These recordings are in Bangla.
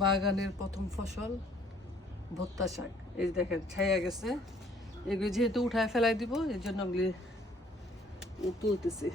বাগানের প্রথম ফসল ভত্তা শাক। এই দেখেন ছাইয়া গেছে। এগুলি যেহেতু উঠায় ফেলাই দিব এর জন্য ওগুলি তুলতেছি।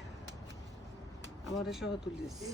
আমার সহ তুলতেছি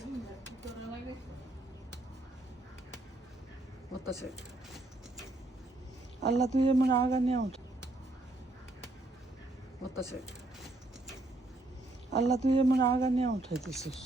ভত্তা শাক। আল্লাহ তুই এমন আগা নিয়ে উঠ ভত্তা শাক। আল্লাহ তুই এমন আগা নিয়ে উঠাইতেছিস।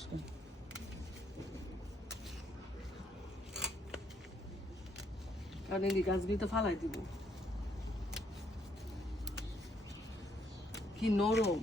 কারণ এই গাছগুলি তো ফালাই দিব। কি নরম।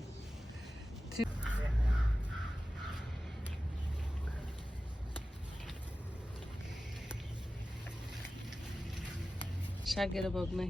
শাকের অভাব নাই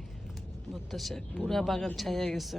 ভত্তা শাক পুরা বাগান ছাইয়া গেছে।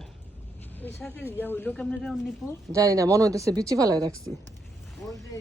জানি না মনে হইতেছে বিচি ফালাই রাখছি। ওই যে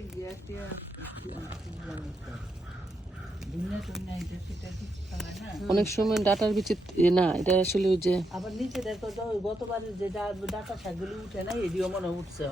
অনেক সময় ডাটার বিচি না এটা আসলে ওই যে আবার নিচে দেখো তো গতবারের যে ডাটা শাকগুলি উঠে না এদিও মনে উঠছে।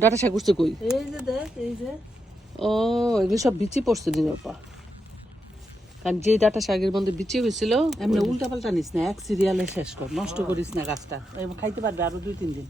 ডাটা শাক উঠছে কই? এই যে দেখ এই যে। ও এগুলো সব বিচি পড়ছে নিরপা কারণ যে ডাটা শাকের মধ্যে বিচি হয়েছিল এমনি উল্টা পাল্টা নিস না এক সিরিয়ালে শেষ কর নষ্ট করিস না গাছটা। খাইতে পারবে আরও দুই তিন দিন।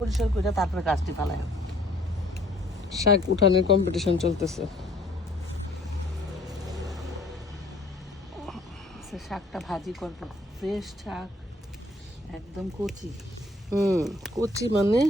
পরিষ্কার করে তারপরে গাছটি ফালাই শাক উঠানের কম্পিটিশন চলতেছে। সে শাকটা ভাজি করব। ফ্রেশ শাক একদম কচি। হুম কচি মানে?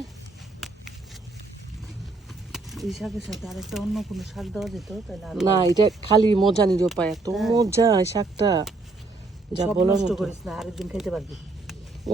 এই শাকের সাথে আরেকটা অন্য কোনো শাক দেওয়া যেত তাহলে না এটা খালি মজা নিরপা এত মজা এই শাকটা। যা বলার নষ্ট করিস না আরেকদিন খাইতে পারবি।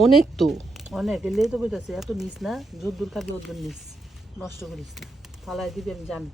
অনেক তো। অনেক এলেই তো বুঝতেছে এত নিস না যদ্দূর খাবি ওদ্দূর নিস। নষ্ট করিস না। ফালাই দিবি আমি জানি।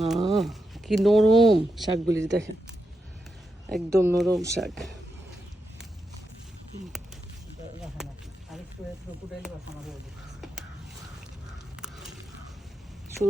না কি নরম শাকগুলি দেখেন। একদম নরম শাক।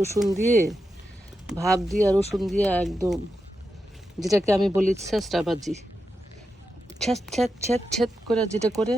রসুন দিয়ে ভাপ দিয়ে আর রসুন দিয়ে একদম যেটাকে আমি বলি ছেঁচড়া ভাজি। ছ্যাঁচ ছ্যাঁচ ছ্যাঁচ ছ্যাঁচ করে যেটা করে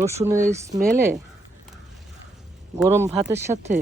রসুনের স্মেলে গরম ভাতের সাথে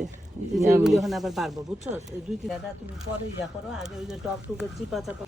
আবার বাড়বো বুঝছ? এই দুই তিন তুমি পরে ইয়া করো আগে ওই যে টক টুকের চিপা চাপা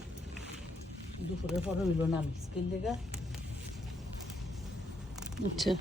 দুপুরে পরে হইল না স্কিল লেগা আচ্ছা।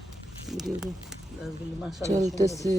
চলতেছে।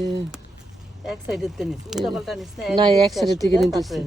এক সাইডের তে নিস উল্টা পাল্টা নিস না এক সাইডের থেকে নিতেছে।